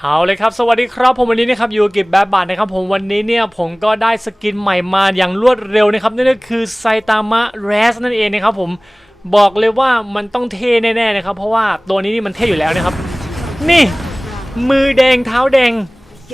เอาเลยครับ สวัสดีครับผมวันนี้นะครับอยู่กับกิบแบบบาทนะครับผมวันนี้เนี่ยผมก็ได้สกินใหม่มาอย่างรวดเร็วนะครับนั่นก็คือไซตามะแรสนั่นเองนะครับผมบอกเลยว่ามันต้องเท่แน่ๆนะครับ เพราะว่าตัวนี้นี่มันเท่อยู่แล้วนะครับ นี่ มือแดงเท้าแดง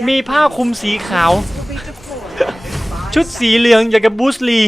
มีผ้าคลุมสีขาว ชุดสีเหลืองอย่างกับบูสลี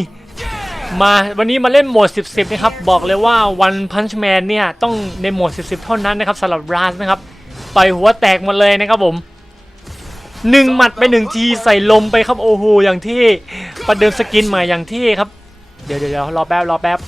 มาวันนี้มาเล่นโหมด 10 10 นะครับ บอกเลยว่า One Punch Man เนี่ยต้องในโหมด 10 10 เท่านั้นนะครับสำหรับราสนะครับ ต่อยหัวแตกหมดเลยนะครับผมหนึ่งหมัดไปหนึ่งทีใส่ลมไปครับโอ้โหอย่างที่ประเดิมสกินใหม่อย่างที่ครับ เดี๋ยวเดี๋ยวรอแป๊บรอแป๊บ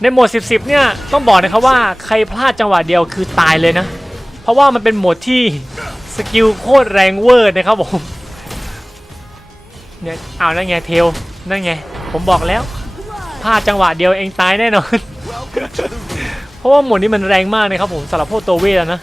ในโหมด 10 10 เนี่ยต้องบอกนะครับว่าใครพลาดจังหวะเดียวคือตายเลยนะ เพราะว่ามันเป็นโหมดที่สกิลโคตรแรงเวอร์นะครับผมเนี่ยเอานั่นไงเทลนั่นไง ผมบอกแล้วพลาดจังหวะเดียวเองตายแน่นอน เพราะว่าโหมดนี้มันแรงมากนะครับผมสำหรับพวกตัวเวทนะ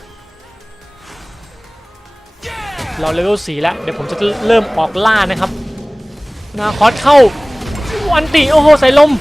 เราเลเวลสีแล้วเดี๋ยวผมจะเริ่มออกล่านะครับ นาคอสเข้าวันติโอ้โหใส่ลม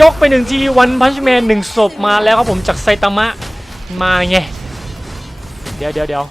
ยกไปหนึ่งทีวันพันช์แมนหนึ่งศพมาแล้วครับผมจากไซตามะมาไงเดี๋ยวเดี๋ยวเดี๋ยว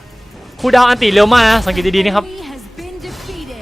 คูดาวอันติเร็วมากนะสังเกตดีๆนะครับ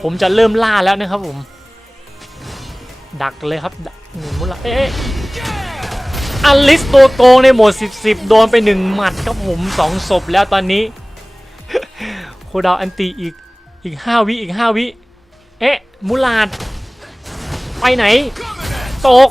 ผมจะเริ่มล่าแล้วนะครับผม ดักเลยครับหนึ่งมุลละเอ๊ะอลิสตัวโกงในโหมด 10 10 โดนไปหนึ่งหมัดครับผมสองศพแล้วตอนนี้ โคดาวอันตีอีกอีกห้าวิอีกห้าวิ เอ๊ะมุลาด ไปไหน ตก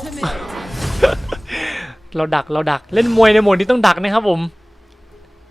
เราดักเราดักเล่นมวยในโหมดนี้ต้องดักนะครับผม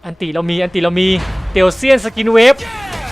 อันตีเรามีอันตีเรามีเตียวเซียนสกินเวฟ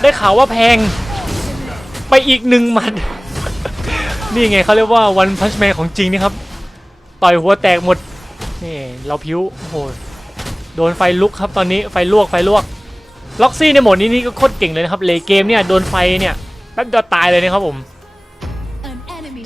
ได้ข่าวว่าแพง ไปอีกหนึ่งหมัด นี่ไงเขาเรียกว่าวันพันชแมนของจริงนี่ครับ ต่อยหัวแตกหมด นี่เราพิ้วโอ้โหโดนไฟลุกครับตอนนี้ไฟลวกไฟลวก ล็อกซี่ในโหมดนี้นี่ก็โคตรเก่งเลยนะครับ เลเกมเนี่ยโดนไฟเนี่ยแป๊บเดียวตายเลยนะครับผม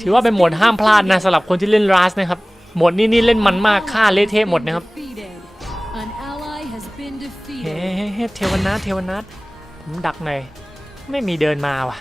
ถือว่าเป็นโหมดห้ามพลาดนะสำหรับคนที่เล่นราสนะครับ โหมดนี้นี่เล่นมันมากฆ่าเละเทะหมดนะครับเฮ้เฮ้เทวนาถเทวนาถผมดักหน่อยไม่มีเดินมาว่ะ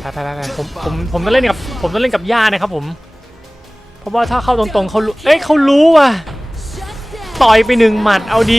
ไปไปไปผมผมผมต้องเล่นกับผมต้องเล่นกับย่านะครับผม เพราะว่าถ้าเข้าตรงๆเขาเอ้ยเขารู้ว่ะ ต่อยไปหนึ่งหมัดเอาดี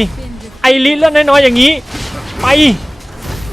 ไอริสเลือดน้อยๆอย่างนี้ ไป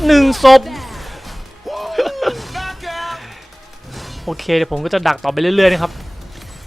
หนึ่งศพโอเคเดี๋ยวผมก็จะดักต่อไปเรื่อยๆนะครับ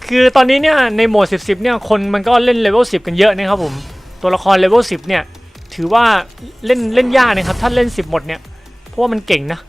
คือตอนนี้เนี่ยในโหมด 10 10 เนี่ยคนมันก็เล่นเลเวล 10 กันเยอะนะครับผมตัวละครเลเวล 10 เนี่ยถือว่าเล่นเล่นยากนะครับถ้าเล่น 10 หมดเนี่ยเพราะว่ามันเก่งนะ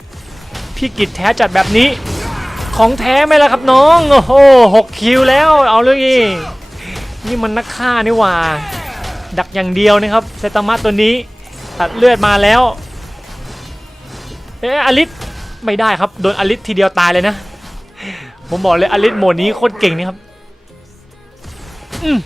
พี่กิจแท้จัดแบบนี้ของแท้ไหมล่ะครับน้อง โอ้โหหกคิวแล้วเอาเรื่องนี้นี่มันนักฆ่านี่หว่า ดักอย่างเดียวนะครับเซตามะตัวนี้ตัดเลือดมาแล้วเอ๊ะอลิสไม่ได้ครับโดนอลิสทีเดียวตายเลยนะ ผมบอกเลยอลิสโหมดนี้โคตรเก่งนี่ครับอืม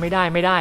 ไม่ได้ไม่ได้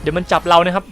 เดี๋ยวมันจับเรานะครับ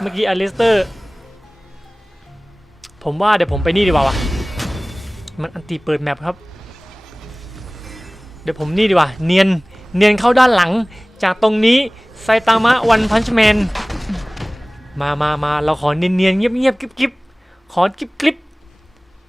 เมื่อกี้อลิสเตอร์ ผมว่าเดี๋ยวผมไปนี่ดีกว่าวะมันอันตีเปิดแมปครับ เดี๋ยวผมนี่ดีกว่า เนียนเนียนเข้าด้านหลัง จากตรงนี้ไซตามะวันพันช์แมนมามามาเราขอเนียนเนียนๆเงียบเงียบๆกิ๊บกิ๊บขอกิ๊บกิ๊บ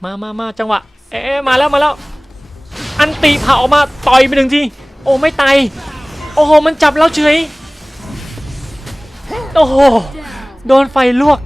มามามาจังหวะเอ๊ะมาแล้วมาแล้ว อันตีเผาออกมาต่อยไปหนึ่งทีโอ้ไม่ตายโอ้โหมันจับเราเฉยโอ้โหโดนไฟลวก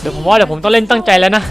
เดี๋ยวผมว่าเดี๋ยวผมต้องเล่นตั้งใจแล้วนะ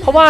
เพราะว่า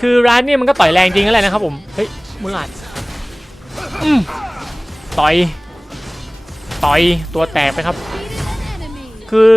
คือร้านนี่มันก็ต่อยแรงจริงนั่นแหละนะครับผม เฮ้ยมุลาดอืม ต่อย ต่อยตัวแตกไปครับ คือ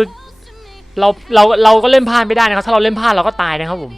เราเราเราก็เล่นพลาดไม่ได้นะครับ ถ้าเราเล่นพลาดเราก็ตายนะครับผม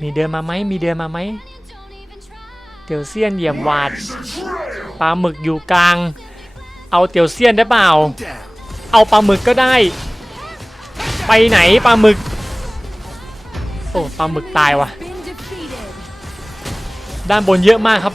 มีเดินมาไหมมีเดินมาไหมเตียวเซียนเหยี่ยมวาดปลาหมึกอยู่กลาง เอาเตียวเซียนได้เปล่า เอาปลาหมึกก็ได้ ไปไหนปลาหมึกโอ้ปลาหมึกตายว่ะ ด้านบนเยอะมากครับ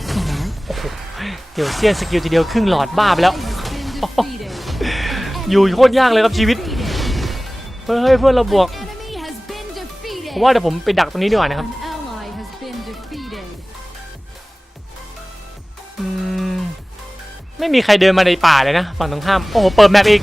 เตียวเซียนสกิลทีเดียวครึ่งหลอดบ้าไปแล้ว อยู่โคตรยากเลยครับชีวิตเฮ้ยเฮ้เพื่อนเราบวกผมว่าเดี๋ยวผมไปดักตรงนี้ดีกว่านะครับมไม่มีใครเดินมาในป่าเลยนะฝั่งตรงข้าม โอ้โห เปิดแมปอีก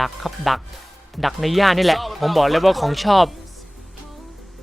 ดักครับดัก ดักในย่านนี่แหละ ผมบอกเลยว่าของชอบ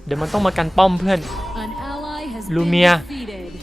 เดี๋ยวมันต้องมากันป้อมเพื่อน ลูลูเมีเมียย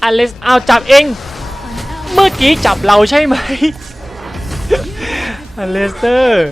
อเลสเอาจับเอง เมื่อกี้จับเราใช่ไหมอเลสเตอร์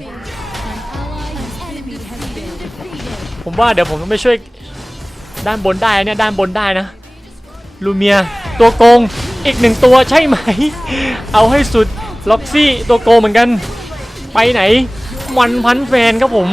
ผมว่าเดี๋ยวผมต้องไปช่วยด้านบนได้นะเนี่ยด้านบนได้นะ ลูเมียตัวโกงอีกหนึ่งตัวใช่ไหม เอาให้สุด ล็อกซี่ตัวโกงเหมือนกัน ไปไหน มันพันแฟนครับผม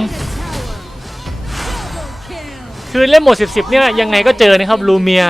คือเล่นหมด 10 10 เนี่ยยังไงก็เจอนะครับลูเมีย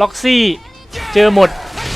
ล็อกซี่ เจอหมด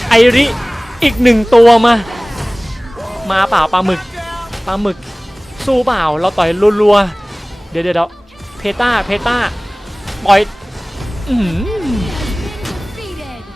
ไอริอีกหนึ่งตัวมา มาเปล่าปลาหมึกปลาหมึกสู้เปล่าเราต่อยรัวๆเดี๋ยวเดี๋ยวเดี๋ยวเพต้าเพต้าปล่อยอื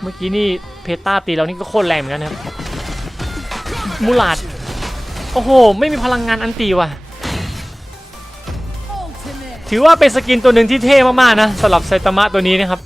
เมื่อกี้นี่เพต้าตีเรานี่ก็โคตรแรงเหมือนกันครับมูลาดโอ้โห ไม่มีพลังงานอันตีว่ะ ถือว่าเป็นสกินตัวหนึ่งที่เท่มากๆนะสำหรับไซตามะตัวนี้นะครับ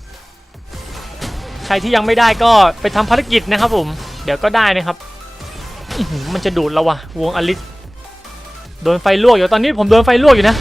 ใครที่ยังไม่ได้ก็ไปทำภารกิจนะครับผม เดี๋ยวก็ได้นะครับ มันจะดูดเราวะวงอลิสโดนไฟลวกอยู่ตอนนี้ผมโดนไฟลวกอยู่นะ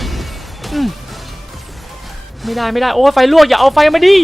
ไม่ได้ไม่ได้โอ้ไฟลวกอย่าเอาไฟมาดิ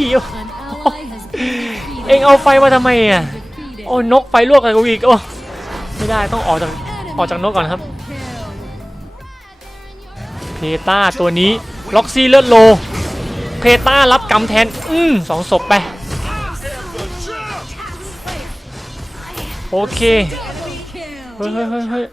เองเอาไฟมาทำไมอะโอ้นกไฟลวกอะไรกูอีกโอ้ไม่ได้ต้องออกจากออกจากนกก่อนครับ เพต้าตัวนี้ ล็อกซี่เลือดโล เพต้ารับกำแทน อืมสองศพไป โอเคเฮ้ยเฮ้ยเฮ้ยเฮ้ย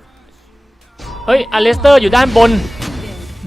เฮ้ยอเลสเตอร์อยู่ด้านบน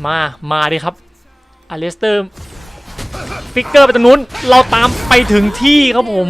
มา มาดิครับอเลสเตอร์ฟิกเกอร์ไปตรงนู้น เราตามไปถึงที่ครับผม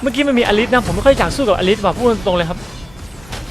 เมื่อกี้มันมีอลิสนะ ผมไม่ค่อยอยากสู้กับอลิสว่ะพูดตรงๆเลยครับ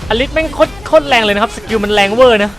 อลิสแม่งโคตรแรงเลยนะครับ สกิลมันแรงเวอร์นะ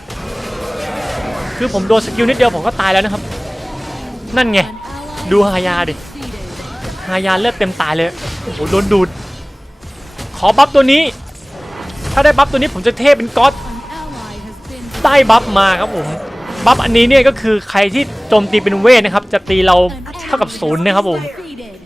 คือผมโดนสกิลนิดเดียวผมก็ตายแล้วนะครับ นั่นไง ดูฮายาดิ ฮายาเลือดเต็มตายเลย โอ้โห โดนดูด ขอบัฟตัวนี้ ถ้าได้บัฟตัวนี้ผมจะเทพเป็นก๊อตได้บัฟมาครับผม บัฟอันนี้เนี่ยก็คือใครที่โจมตีเป็นเวทนะครับ จะตีเราเท่ากับศูนย์นะครับผม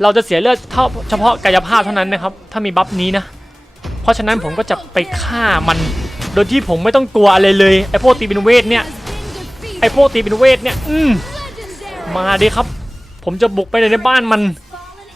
เราจะเสียเลือดเท่าเฉพาะกายภาพเท่านั้นนะครับ ถ้ามีบัฟนี้นะ เพราะฉะนั้นผมก็จะไปฆ่ามัน โดยที่ผมไม่ต้องกลัวอะไรเลย ไอพวกตีเป็นเวทเนี่ย ไอพวกตีเป็นเวทเนี่ย อืมมาดิครับ ผมจะบุกไปในบ้านมัน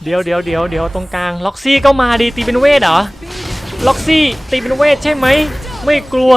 เดี๋ยวเดี๋ยวเดี๋ยวเดี๋ยวตรงกลาง ล็อกซี่ก็มาดีตีเป็นเวทเหรอ ล็อกซี่ตีเป็นเวทใช่ไหม ไม่กลัว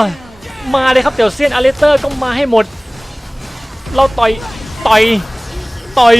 มาเลยครับเดี๋ยวเซียนอเลสเตอร์ก็มาให้หมด เราต่อย ต่อย ต่อย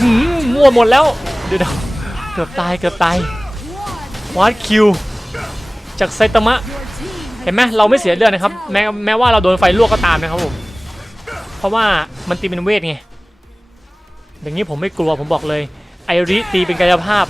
หือมั่วหมดแล้วเดี๋ยวเดี๋ยวเกือบตายเกือบตาย วาดคิว จากไซตามะ เห็นไหมเราไม่เสียเลือดนะครับ แม้แม้ว่าเราโดนไฟลวกก็ตามนะครับผม เพราะว่ามันตีเป็นเวทไงอย่างนี้ผมไม่กลัวผมบอกเลย ไอริตีเป็นกายภาพ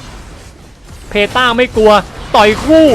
เพต้าไม่กลัวต่อยคู่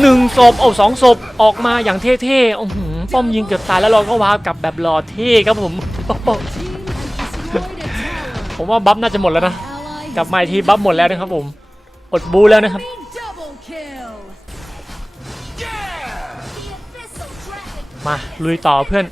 หนึ่งศพเอาสองศพออกมาอย่างเท่ๆโอ้โหป้อมยิงเกือบตายแล้วเราก็ว้าวกลับแบบหล่อเท่ครับผม ผมว่าบัฟน่าจะหมดแล้วนะกลับมาอีกทีบัฟหมดแล้วนะครับผมอดบูแล้วนะครับมาลุยต่อเพื่อน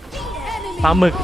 ปลาหมึก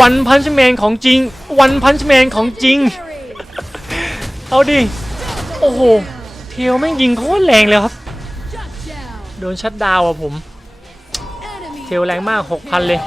วันพันช์แมนของจริง วันพันช์แมนของจริง เอาดิ โอ้โห เทลแม่งยิงโคตรแรงเลยครับ โดนชัดดาวอะผม เทลแรงมาก 6,000 เลย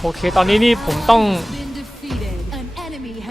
โอเค ตอนนี้นี่ผมต้อง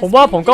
ผมว่าผมก็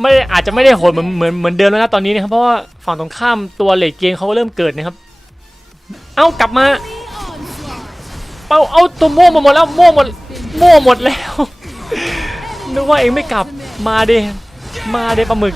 ไม่อาจจะไม่ได้โหดเหมือนเหมือนเหมือนเดิมแล้วนะตอนนี้นะครับเพราะว่าฝั่งตรงข้ามตัวเหลดเกมเขาก็เริ่มเกิดนะครับ เอ้ากลับมา เป้าเอาตัวม่วงมาหมดแล้วม่วงหมดม่วงหมดแล้ว นึกว่าเองไม่กลับมาเดมาเดปลาหมึก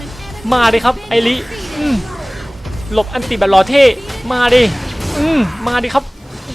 มาเดครับไอริหลบอันติแบบหล่อเท่มาเดอืมมาเดครับ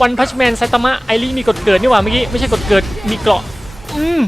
วันพัชแมนไซตามะไอริมีกดเกิดนี่หว่าเมื่อกี้ไม่ใช่กดเกิดมีเกราะอืม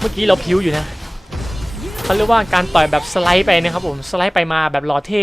เมื่อกี้เราพิ้วอยู่นะเขาเรียกว่าการต่อยแบบสไลด์ไปนะครับผมสไลด์ไปมาแบบหล่อเท่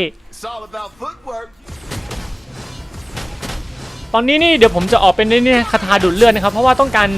ตอนนี้นี่เดี๋ยวผมจะออกเป็นนี่คาถาดูดเลือดนะครับ เพราะว่าต้องการ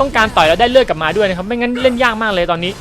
ต้องการต่อยแล้วได้เลือดกลับมาด้วยนะครับ ไม่งั้นเล่นยากมากเลยตอนนี้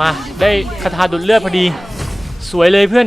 มาได้คาถาดูดเลือดพอดี สวยเลยเพื่อน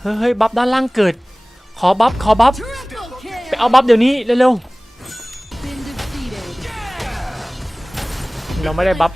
เฮ้ยเฮ้ยบัฟด้านล่างเกิด ขอบัฟขอบัฟไปเอาบัฟเดี๋ยวนี้เร็วๆเราไม่ได้บัฟ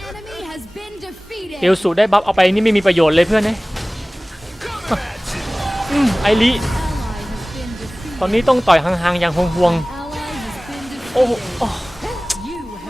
เอลสูได้บัฟเอาไปนี่ไม่มีประโยชน์เลยเพื่อนเนี่ยอืมไอ ริตอนนี้ต้องต่อยห่างๆอย่างห่วงๆโอ้โหโอ้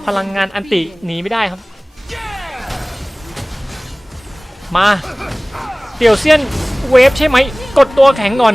พลังงานอันติหนีไม่ได้ครับ มาเตี่ยวเซียนเวฟใช่ไหมกดตัวแข็งก่อน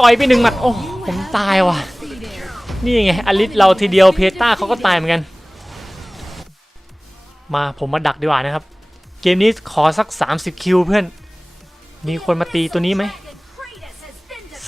ต่อยไปหนึ่งหมัดโอ้ผมตายว่ะ นี่ไงอลิสเราทีเดียวเพต้าเขาก็ตายเหมือนกัน มาผมมาดักดีกว่านะครับ เกมนี้ขอสัก 30 คิวเพื่อน มีคนมาตีตัวนี้ไหม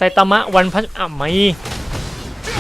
ไซตามะวันพัชอะไม่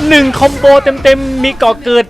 หนึ่งคอมโบเต็มๆ มีก่อเกิด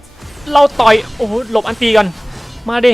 เราต่อย โอ้โหหลบอันตีก่อน มาดิ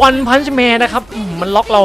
วันพันช์แมนนะครับ มันล็อกเรา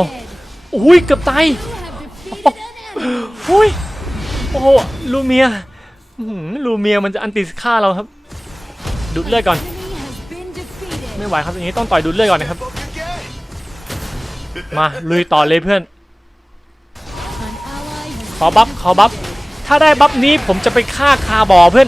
อุ้ยเกือบตายอุ้ยโอ้โหลูเมียหือลูเมียมันจะอันติฆ่าเราครับ ดูดเลือดก่อน ไม่ไหวครับอย่างนี้ต้องต่อยดูดเลือดก่อนนะครับ มาลุยต่อเลยเพื่อน ขอบัฟขอบัฟ ถ้าได้บัฟนี้ผมจะไปฆ่าคาบอเพื่อน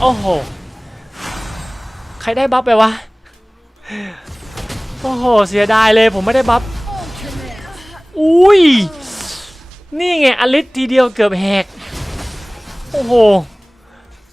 โอ้โห ใครได้บัฟไปวะ โอ้โห เสียดายเลยผมไม่ได้บัฟ อุ้ย นี่ไงอลิสทีเดียวเกือบแหก โอ้โห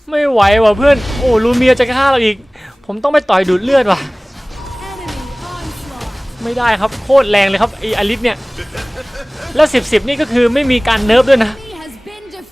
ไม่ไหวว่ะเพื่อน โอ้ลูเมียจะฆ่าเราอีก ผมต้องไปต่อยดูดเลือดว่ะ ไม่ได้ครับโคตรแรงเลยครับไออลิสเนี่ย แล้วสิบสิบนี่ก็คือไม่มีการเนิร์ฟด้วยนะ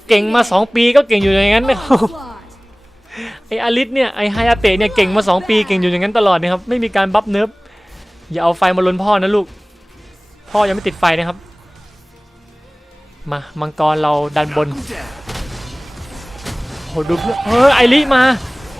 เก่งมา2ปีก็เก่งอยู่อย่างนั้นนะครับไออลิสเนี่ยไอไฮอาเตะเนี่ยเก่งมา2ปีเก่งอยู่อย่างนั้นตลอดนะครับไม่มีการบัฟเนิร์ฟอย่าเอาไฟมาลนพ่อนะลูก พ่อยังไม่ติดไฟนะครับ มามังกรเราดันบนโหดูเพื่อเฮ้ยไอริมา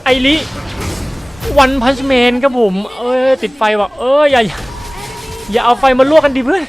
ไอริวันพันช์แมนครับผมเอ้ยติดไฟว่ะเอออย่าอย่าเอาไฟมาลวกกันดิเพื่อน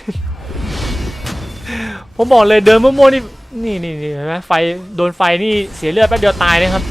ผมบอกเลยเดินมั่วๆนี่ นี่นี่นี่เห็นไหมไฟโดนไฟนี่เสียเลือดแป๊บเดียวตายนะครับ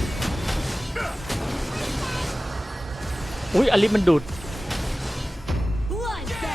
อุ้ยอลิสมันดูด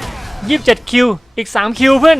27คิว อีก3คิวเพื่อน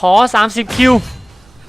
ขอ30คิว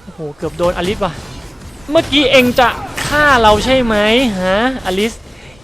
โอ้โห เกือบโดนอลิสว่ะ เมื่อกี้เองจะฆ่าเราใช่ไหมฮะ อลิส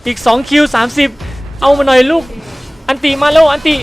อีก2คิว30เอามาหน่อยลูก อันติมาแล้ว อันติ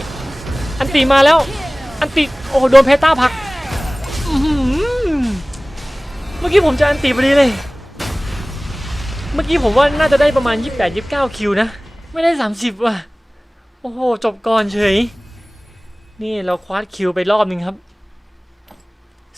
อันติมาแล้ว อันติ โอ้โห โดนเพต้าผัก มื่อกี้ผมจะอันติพอดีเลย เมื่อกี้ผมว่าน่าจะได้ประมาณ 28 29 คิวนะ ไม่ได้ 30 ว่ะ โอ้โห จบก่อนเฉย นี่เราคว้าคิวไปรอบหนึงครับ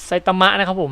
ไซตามะนะครับผม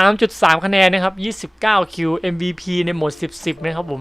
13.3 คะแนนนะครับ 29 คิว MVP ในโหมด 10 10 นะครับผม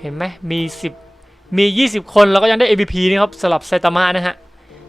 เห็นไหมมี 10 มี 20 คนแล้วก็ยังได้ MVP นะครับสำหรับไซตามะนะฮะ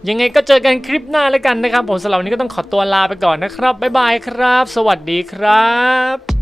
ยังไงก็เจอกันคลิปหน้าแล้วกันนะครับ ผมสำหรับวันนี้ก็ต้องขอตัวลาไปก่อนนะครับบ๊ายบายครับ สวัสดีครับ